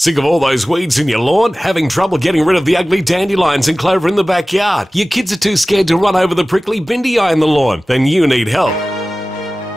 Sick of all those weeds in your lawn? Having trouble getting rid of the ugly dandelions and clover in the backyard? Your kids are too scared to run over the prickly bindii in the lawn? Then you need help.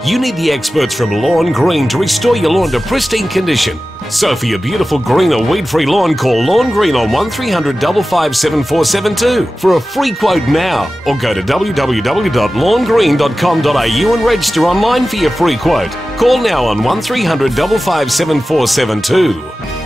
You need the experts from Lawn Green to restore your lawn to pristine condition. So for your beautiful green or weed-free lawn, call Lawn Green on 1300 557472 for a free quote now or go to www.lawngreen.com.au and register online for your free quote. Call now on 1300 557472.